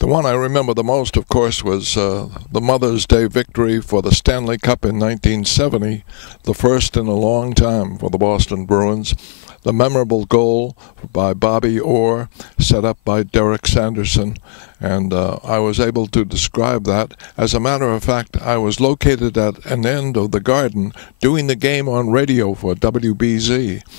The one I remember the most, of course, was uh, the Mother's Day victory for the Stanley Cup in 1970, the first in a long time for the Boston Bruins. The memorable goal by Bobby Orr, set up by Derek Sanderson, and uh, I was able to describe that. As a matter of fact, I was located at an end of the garden doing the game on radio for WBZ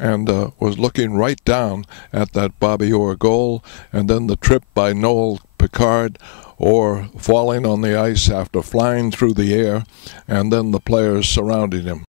and uh, was looking right down at that Bobby Orr goal, and then the trip by Noel Picard, Orr falling on the ice after flying through the air, and then the players surrounding him.